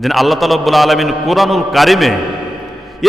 যে আল্লাহ তালবুল্লা আলমিন কোরআনুল কারিমে,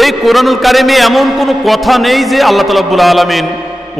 এই কোরআনুল কারিমে এমন কোনো কথা নেই যে আল্লাহ তালবুল্লা আলমিন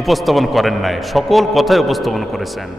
উপস্থাপন করেন নাই। সকল কথাই উপস্থাপন করেছেন।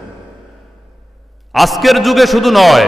আজকের যুগে শুধু নয়,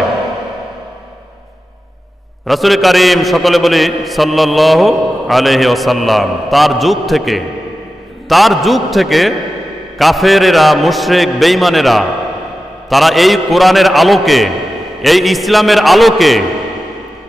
রসুল করিম সকলে বলি সাল্লাহ আলহি ওসাল্লাম তার যুগ থেকে, তার যুগ থেকে কাফেরেরা, মুশরেক বেইমানেরা তারা এই কোরআনের আলোকে, এই ইসলামের আলোকে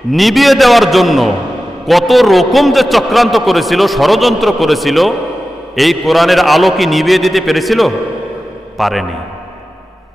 নিবিয়ে দেওয়ার জন্য কত রকম যে চক্রান্ত করেছিল, ষড়যন্ত্র করেছিল, এই কোরআনের আলো কি নিবিয়ে দিতে পেরেছিল? পারেনি।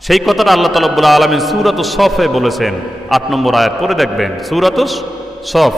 সেই কথাটা আল্লাহ তালবুল্লাহ আলমিন সুরাত সফে বলেছেন। আট নম্বর আয়াত পরে দেখবেন। সুরাত সফ।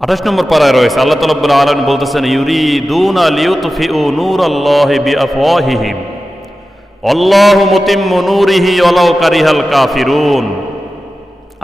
আঠাশ নম্বর পাড়ায় রয়েছে। আল্লাহ তালবুল্লাহ আলমিন বলতেছেন ইউরি দুন আলিউতফি ও নূর আল্লাহ বি আফওয়াহিহিম অল্লাহ মতিম্ম নূরিহি অলাউ কারিহাল কাফিরুন।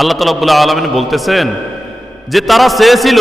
আল্লাহ তালবুল্লাহ আলমিন বলতেছেন যে তারা চেয়েছিল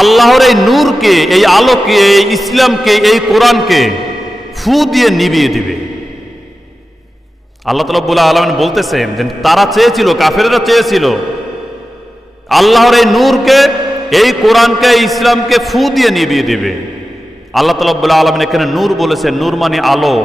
আল্লাহর এই নূরকে, এই আলোকে এই ইসলামকে, এই কোরআনকে ফু দিয়ে নিবিয়ে দিবে। আল্লাহ তালবুল্লাহ আলমিন বলতেছেন যে তারা চেয়েছিল, কাফেরেরা চেয়েছিল আল্লাহর এই নূরকে, এই কোরআনকে ইসলামকে ফু দিয়ে নিবিয়ে দিবে। আল্লাহ তালবুল্লাহ আলমিন এখানে নূর বলেছেন, নূর মানে আলো।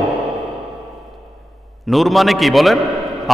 নূর মানে কি বলেন?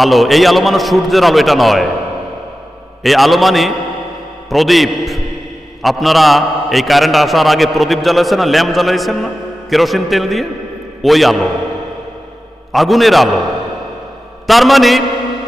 আলো। এই আলো মানে সূর্যের আলো, এটা নয়। এই আলো মানে প্রদীপ, আপনারা এই কারেন্ট আসার আগে প্রদীপ জ্বালাইছেন না, ল্যাম্প জ্বালাইছেন না? কেরোসিন তেল দিয়ে? ওই আলো, আগুনের আলো। তার মানে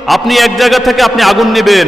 আপনি এক জায়গা থেকে আপনি আগুন নেবেন,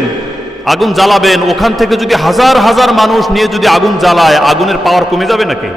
আগুন জ্বালাবেন, ওখান থেকে যদি হাজার হাজার মানুষ নিয়ে যদি আগুন জ্বালায়, আগুনের পাওয়ার কমে যাবে নাকি?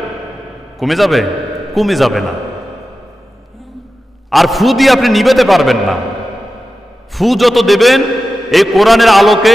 কমে যাবে? কমে যাবে না। আর ফু দিয়ে আপনি নিবেতে পারবেন না। ফু যত দেবেন এই কোরআনের আলোকে,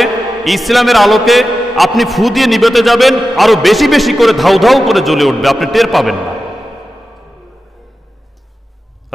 ইসলামের আলোকে আপনি ফু দিয়ে নিবেতে যাবেন, আরও বেশি বেশি করে ধাউ ধাউ করে জ্বলে উঠবে, আপনি টের পাবেন না।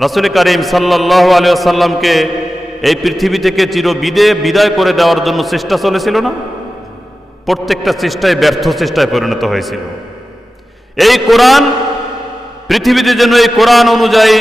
রাসুল করিম সাল্লাহ আলিয়াল্লামকে এই পৃথিবী থেকে চির বিদে, বিদায় করে দেওয়ার জন্য চেষ্টা চলেছিল না? প্রত্যেকটা চেষ্টায় ব্যর্থ চেষ্টায় পরিণত হয়েছিল। এই কোরআন, পৃথিবীতে যেন এই কোরআন অনুযায়ী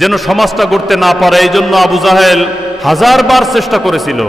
যেন সমাজটা গড়তে না পারে এই জন্য আবু জাহেল হাজারবার চেষ্টা করেছিল,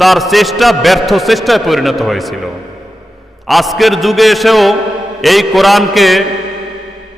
তার চেষ্টা ব্যর্থ চেষ্টায় পরিণত হয়েছিল। আজকের যুগে এসেও এই কোরআনকে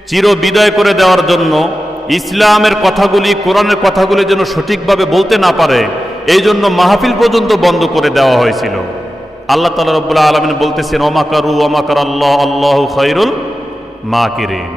চির বিদায় করে দেওয়ার জন্য, ইসলামের কথাগুলি, কোরআনের কথাগুলি যেন সঠিকভাবে বলতে না পারে, এই জন্য মাহফিল পর্যন্ত বন্ধ করে দেওয়া হয়েছিল। আল্লাহ তালা রব্বুল্লাহ আলমিন বলতেছেন অমাকারু অমাকার আল্লাহ আল্লাহ খৈরুল মা কিরিন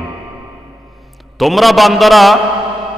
তোমরা বান্দারা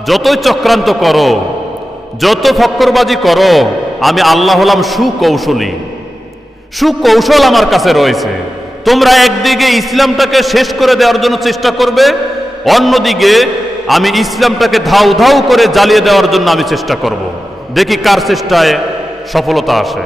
যতই চক্রান্ত করো যত ফক্করবাজি করো, আমি আল্লাহ হলাম সুকৌশলী। সুকৌশল আমার কাছে রয়েছে। তোমরা একদিকে ইসলামটাকে শেষ করে দেওয়ার জন্য চেষ্টা করবে, অন্যদিকে আমি ইসলামটাকে ধাউ ধাউ করে জ্বালিয়ে দেওয়ার জন্য আমি চেষ্টা করব। দেখি কার চেষ্টায় সফলতা আসে।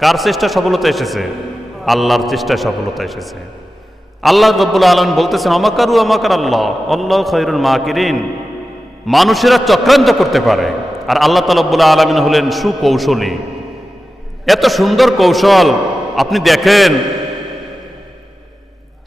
কার চেষ্টায় সফলতা এসেছে? আল্লাহর চেষ্টায় সফলতা এসেছে। আল্লাহ রব্বুল আলম বলতেছেন, আমাকারু আমাকার আল্লাহ আল্লাহ খৈরুল মাকিরিন। মানুষেরা চক্রান্ত করতে পারে। আর আল্লাহ তালব্বুল্লাহ আলমিন হলেন সুকৌশলী। এত সুন্দর কৌশল, আপনি দেখেন।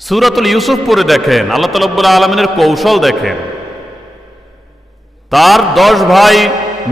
সুরাতুল ইউসুফ পরে দেখেন, আল্লাহ তালব্বুল্লাহ আলমিনের কৌশল দেখেন। তার দশ ভাই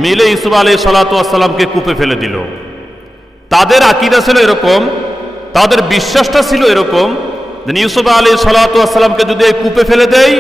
মিলে ইউসুফ আলী সালাতামকে কূপে ফেলে দিল। তাদের আকিদা ছিল এরকম, তাদের বিশ্বাসটা ছিল এরকম ইউসুফ আলী সালাতামকে যদি এই কূপে ফেলে দেয়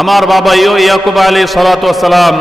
আমার বাবা ইয় ইয়াকুব আলী সালাতাম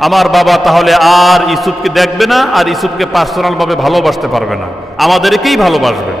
আমার বাবা তাহলে আর ইসুফকে দেখবে না, আর ইসুফকে পার্সোনালভাবে ভালোবাসতে পারবে না। আমাদেরকেই ভালোবাসবে।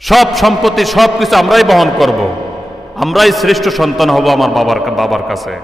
সব সম্পত্তি, সব কিছু আমরাই বহন করব। আমরাই শ্রেষ্ঠ সন্তান হব আমার বাবার বাবার কাছে।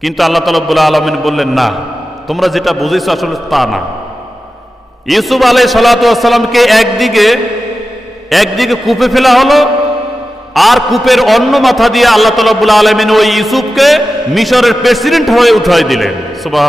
কিন্তু আল্লাহ তালবুল্লাহ আলমিন বললেন, না, তোমরা যেটা বুঝেছ আসলে তা না। ইউসুফ আলাই সালাতামকে একদিকে একদিকে কূপে ফেলা হলো আর কূপের অন্য মাথা দিয়ে আল্লাহ তালাবুল্লাহ আলমিন ওই ইউসুফকে মিশরের প্রেসিডেন্ট হয়ে উঠাই দিলেন। সুবাহ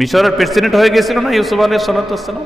মিশরের প্রেসিডেন্ট হয়ে গিয়েছিল না ইউসুফ আলী সাল্লাম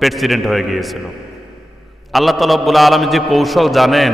প্রেসিডেন্ট হয়ে গিয়েছিল। আল্লাহ তালাবুল্লাহ আলমী যে কৌশল জানেন,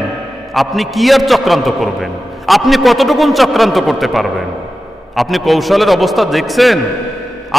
আপনি কি আর চক্রান্ত করবেন? আপনি কতটুকুন চক্রান্ত করতে পারবেন? আপনি কৌশলের অবস্থা দেখছেন?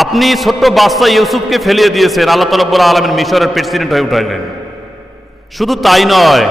আপনি ছোট্ট বাচ্চা ইউসুফকে ফেলিয়ে দিয়েছেন, আল্লাহ তালাবুল্লাহ আলমিন মিশরের প্রেসিডেন্ট হয়ে উঠাইলেন। শুধু তাই নয়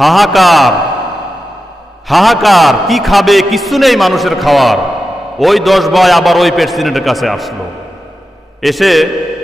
হাহাকার। হাহাকার, কি খাবে কিছু নেই মানুষের খাওয়ার। ওই দশ ভাই আবার ওই প্রেসিডেন্টের কাছে আসলো। এসে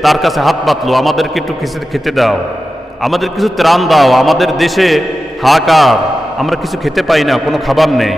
তার কাছে হাত পাতলো আমাদেরকে একটু কিছু খেতে দাও। আমাদের কিছু ত্রাণ দাও। আমাদের দেশে হাহাকার, আমরা কিছু খেতে পাই না, কোনো খাবার নেই।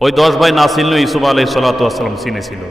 ওই দশ ভাই না ছিল ইসুফ আলাই সালাতাম চিনেছিল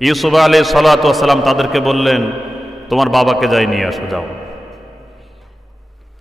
ইউসুফ আলাই সালাতাম তাদেরকে বললেন, তোমার বাবাকে যাই নিয়ে আসো, যাও।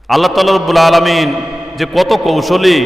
আল্লাহ তালা রব্বুল আলমিন যে কত কৌশলী,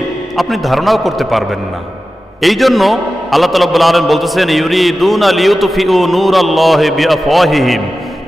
আপনি ধারণাও করতে পারবেন না। এই জন্য আল্লাহ তালা রব্বুল আলম বলতেছেন, ইউরিদুন আলিউতফিউ নূর আল্লাহ বিআফওয়াহিহিম।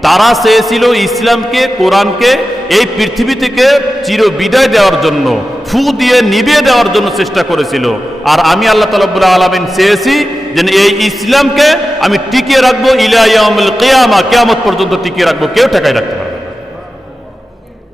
তারা চেয়েছিল ইসলামকে, কোরআনকে এই পৃথিবী থেকে চির বিদায় দেওয়ার জন্য, ফু দিয়ে নিভিয়ে দেওয়ার জন্য চেষ্টা করেছিল। আর আমি আল্লাহ তালাবুল্লাহ আলমিন চেয়েছি যে এই ইসলামকে আমি টিকিয়ে রাখব ইলাইয়ামুল কেয়ামা, কেয়ামত পর্যন্ত টিকিয়ে রাখব। কেউ ঠেকাই রাখতে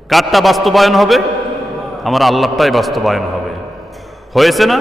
কারটা বাস্তবায়ন হবে? আমার আল্লাহটাই বাস্তবায়ন হবে। হয়েছে না?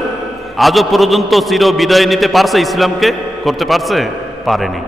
আজও পর্যন্ত চির বিদায় নিতে পারছে ইসলামকে? করতে পারছে? পারেনি।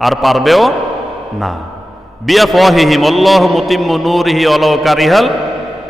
আর পারবেও না। বিয়া ফহিহিম আল্লাহ মুতিম্মু নূরিহি অলাহ কারিহাল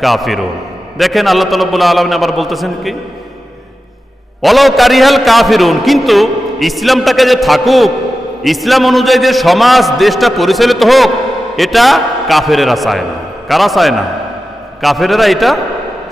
কাফিরুন। দেখেন আল্লাহ তালাবুল্লাহ আলমিন আবার বলতেছেন কি? অলাহ কারিহাল কাফিরুন, কিন্তু ইসলামটাকে যে থাকুক, ইসলাম অনুযায়ী যে সমাজ, দেশটা পরিচালিত হোক, এটা কাফেরেরা চায় না। কারা চায় না? কাফেরেরা এটা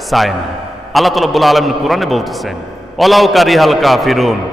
চায় না। আল্লাহ তালাবুল্লাহ আলমিন কোরআনে বলতেছেন অলাহ কারিহাল কাফিরুন।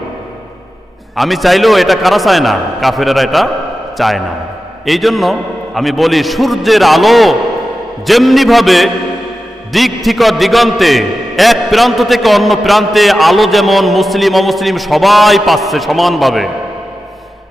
আমি চাইলেও এটা কারা চায় না? কাফেরেরা এটা চায় না। এই জন্য আমি বলি, সূর্যের আলো যেমনিভাবে দিক থেকে দিগন্তে, এক প্রান্ত থেকে অন্য প্রান্তে আলো যেমন মুসলিম, অমুসলিম সবাই পাচ্ছে সমানভাবে।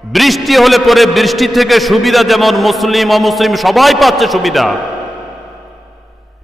বৃষ্টি হলে পরে বৃষ্টি থেকে সুবিধা যেমন মুসলিম, অমুসলিম সবাই পাচ্ছে সুবিধা।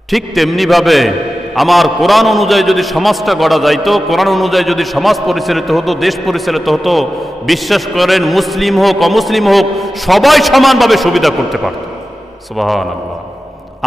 ঠিক তেমনিভাবে আমার কোরআন অনুযায়ী যদি সমাজটা গড়া যাইতো, কোরআন অনুযায়ী যদি সমাজ পরিচালিত হতো, দেশ পরিচালিত হতো, বিশ্বাস করেন মুসলিম হোক, অমুসলিম হোক, সবাই সমানভাবে সুবিধা করতে পারত।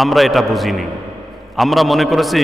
আমরা এটা বুঝিনি। আমরা মনে করেছি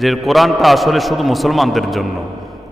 যে কোরআনটা আসলে শুধু মুসলমানদের জন্য।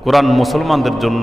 কোরআন মুসলমানদের জন্য,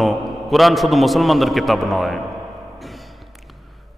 কোরআন শুধু মুসলমানদের কিতাব নয়।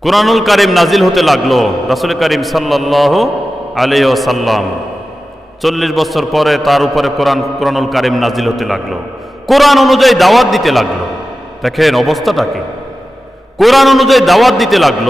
কোরআনুল কারিম নাজিল হতে লাগল, রাসুল করিম সাল্লাহ আলিয় সাল্লাম চল্লিশ বছর পরে তার উপরে কোরআন, কোরআনুল কারিম নাজিল হতে লাগল। কোরআন অনুযায়ী দাওয়াত দিতে লাগল। দেখেন অবস্থাটা কি? কোরআন অনুযায়ী দাওয়াত দিতে লাগল।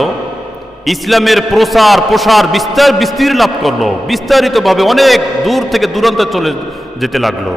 ইসলামের প্রসার প্রসার বিস্তার, বিস্তীর লাভ করল। বিস্তারিতভাবে অনেক দূর থেকে দূরান্তে চলে যেতে লাগল।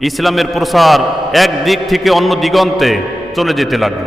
ইসলামের প্রসার এক দিক থেকে অন্য দিগন্তে চলে যেতে লাগল।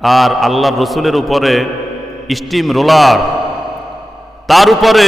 আর আল্লাহর রসুলের উপরে স্টিম রোলার, তার উপরে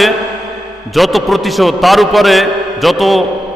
যত প্রতিশোধ তার উপরে, যত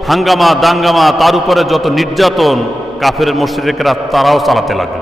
হাঙ্গামা, দাঙ্গামা, তার উপরে যত নির্যাতন কাফের মসজিদেরা তারাও চালাতে লাগল।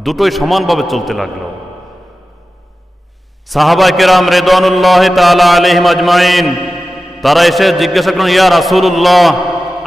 দুটোই সমানভাবে চলতে লাগল। সাহাবা কেরাম রেদানুল্লাহ তালা আলহিম আজমাইন, তারা এসে জিজ্ঞাসা করলেন, ইয়া রাসুল্লাহ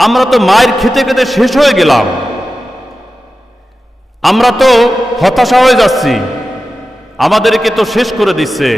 আমরা তো মায়ের খেতে খেতে শেষ হয়ে গেলাম। আমরা তো হতাশা হয়ে যাচ্ছি। আমাদেরকে তো শেষ করে দিচ্ছে।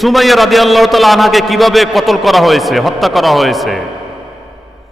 সুমাইয়া রাদি আল্লাহ তালা আনহাকে কীভাবে কতল করা হয়েছে, হত্যা করা হয়েছে?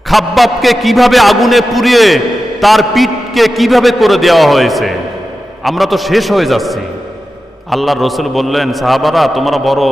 খাব্বাবকে কীভাবে আগুনে পুড়িয়ে, তার পিঠকে কীভাবে করে দেওয়া হয়েছে? আমরা তো শেষ হয়ে যাচ্ছি। আল্লাহর রসুল বললেন, সাহাবারা, তোমরা বড়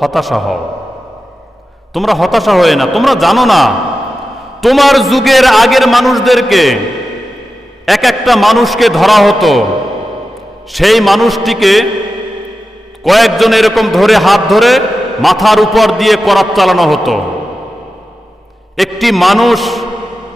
হতাশা হও। তোমরা হতাশা হয়ে না, তোমরা জানো না, তোমার যুগের আগের মানুষদেরকে এক একটা মানুষকে ধরা হতো। সেই মানুষটিকে কয়েকজন এরকম ধরে হাত ধরে মাথার উপর দিয়ে করাত চালানো হতো। একটি মানুষ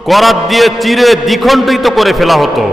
করাত দিয়ে চিরে দ্বিখণ্ডিত করে ফেলা হতো।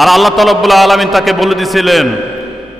আর আল্লাহ তালাবুল্লাহ আলমিন তাকে বলে দিয়েছিলেন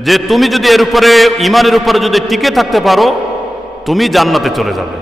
যে, তুমি যদি এর উপরে ইমানের উপরে যদি টিকে থাকতে পারো, তুমি জান্নাতে চলে যাবে।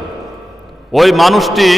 ওই মানুষটি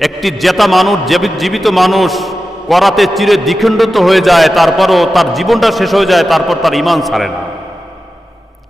একটি জেতা মানুষ জীবিত মানুষ করাতে চিরে দ্বিখণ্ডিত হয়ে যায়, তারপরও তার জীবনটা শেষ হয়ে যায়, তারপর তার ইমান ছাড়ে না।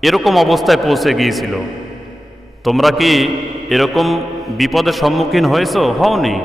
এরকম অবস্থায় পৌঁছে গিয়েছিল। তোমরা কি এরকম বিপদের সম্মুখীন হয়েছ? হওনি।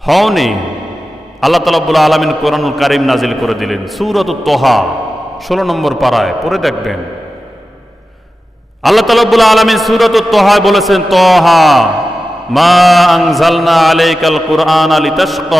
হওনি। আল্লাহ তালাবুল আলমিন কোরআনুল কারিম নাজিল করে দিলেন। সুরত তোহা ষোলো নম্বর পাড়ায় পরে দেখবেন। আল্লাহ তালাবুল আলমিন সুরত তোহায় বলেছেন, তোহা, মা আংজালনা আলাইকাল কোরআন আলী তস্ক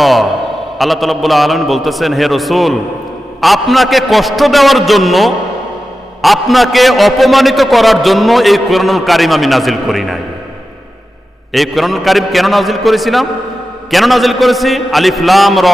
আল্লাহ তালাবুল আলমিন বলতেছেন, হে রসুল, আপনাকে কষ্ট দেওয়ার জন্য আপনাকে অপমানিত করার জন্য এই কোরআনুল কারিম আমি নাজিল করি নাই। এই কোরআনুল কারিম কেন নাজিল করেছিলাম? কেন নাজিল করেছি? আলিফলাম র।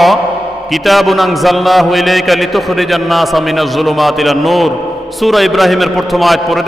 ইব্রাহিমের প্রথম পড়ে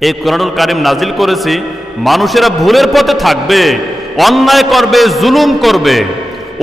এই কারিম নাজিল করেছি, মানুষেরা ভুলের পথে থাকবে, অন্যায় করবে, জুলুম করবে।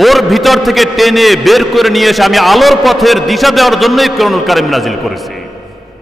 ওর ভিতর থেকে টেনে বের করে নিয়ে এসে আমি আলোর পথের দিশা দেওয়ার জন্যই কোরআনুল কারিম নাজিল করেছি।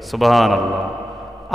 সুবাহান আল্লাহ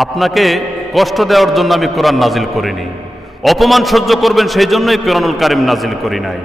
আপনাকে কষ্ট দেওয়ার জন্য আমি কোরআন নাজিল করিনি। অপমান সহ্য করবেন সেই জন্যই কোরআনুল কারিম নাজিল করি নাই।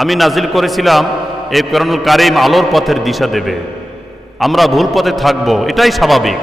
আমি নাজিল করেছিলাম, এই কোরআনুল কারিম আলোর পথের দিশা দেবে। আমরা ভুল পথে থাকব, এটাই স্বাভাবিক।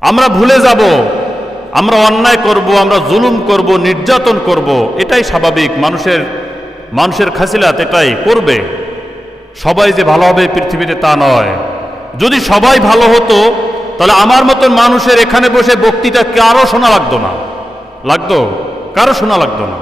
আমরা ভুলে যাব, আমরা অন্যায় করব, আমরা জুলুম করব, নির্যাতন করব, এটাই স্বাভাবিক। মানুষের মানুষের খাসিলাত এটাই করবে। সবাই যে ভালো হবে পৃথিবীতে তা নয়। যদি সবাই ভালো হতো, তাহলে আমার মতন মানুষের এখানে বসে বক্তৃতা কারও শোনা লাগতো না। লাগতো? কারও শোনা লাগতো না।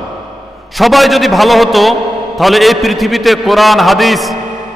সবাই যদি ভালো হতো, তাহলে এই পৃথিবীতে কোরআন, হাদিস,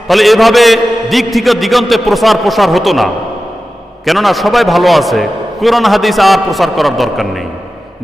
তাহলে এভাবে দিক থেকে দিগন্তে প্রসার প্রসার হতো না। কেননা সবাই ভালো আছে। কোরআন, হাদিস আর প্রচার করার দরকার নেই।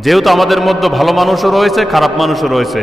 যেহেতু আমাদের মধ্যে ভালো মানুষও রয়েছে, খারাপ মানুষও রয়েছে,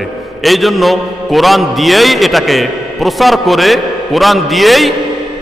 এই জন্য কোরআন দিয়েই এটাকে প্রচার করে, কোরআন দিয়েই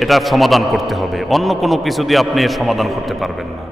এটা সমাধান করতে হবে। অন্য কোনো কিছু দিয়ে আপনি সমাধান করতে পারবেন না।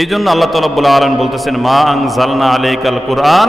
এই জন্য আল্লাহ তালাবুল্লাহ আলম বলতেছেন, মা আং জালনা আলাইকাল কোরআন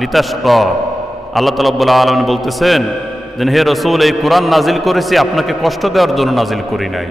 লিতাসক আল্লাহ তালাবুল্লাহ আলম বলতেছেন যে, হে রসুল, এই কোরআন নাজিল করেছি, আপনাকে কষ্ট দেওয়ার জন্য নাজিল করি নাই।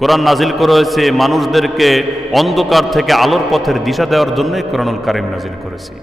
কোরআন নাজিল করেছে, মানুষদেরকে অন্ধকার থেকে আলোর পথের দিশা দেওয়ার জন্যই কোরআনুল কারিম নাজিল করেছি।